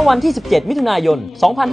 มื่อวันที่ 17 มิถุนายน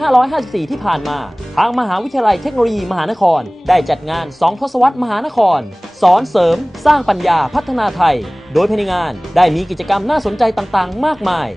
2554 ที่ผ่านมา ทางมหาวิทยาลัยเทคโนโลยีมหานคร ได้จัดงาน 2 ทศวรรษมหานคร สอนเสริม สร้างปัญญาพัฒนาไทย โดยภายในงานได้มีกิจกรรมน่าสนใจต่างๆ มากมาย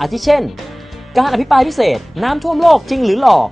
อาทิเช่น การอภิปรายพิเศษ น้ำท่วมโลกจริงหรือหลอก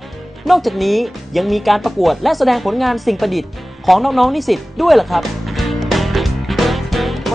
นอกจากนี้ยังมีการประกวดและแสดงผลงานสิ่งประดิษฐ์ของน้องๆนิสิตด้วยล่ะครับ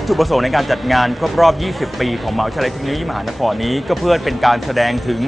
ถุประสงค์ในการจัดงานครบรอบ 20 ปี ของมหาวิทยาลัยเทคโนโลยีมหานครนี้ ก็เพื่อเป็นการแสดงถึง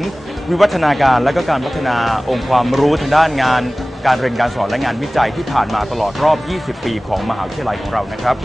วิวัฒนาการและก็การพัฒนาองค์ความรู้ทางด้านงาน การเรียนการสอนและงานวิจัยที่ผ่านมาตลอดรอบ 20 ปีของมหาวิทยาลัยของเรานะครับ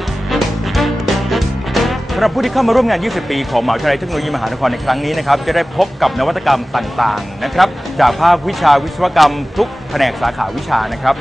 สำหรับผู้ที่เข้ามาร่วมงาน 20 ปีของมหาวิทยาลัยเทคโนโลยีมหานครในครั้งนี้นะครับ จะได้พบกับนวัตกรรมต่าง ๆ นะครับ จากภาควิชาวิศวกรรมทุกแผนกสาขาวิชานะครับ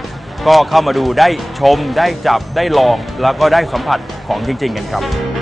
ก็เข้ามาดูได้ชมได้จับได้ลองแล้วก็ได้สัมผัสของจริงๆกันครับ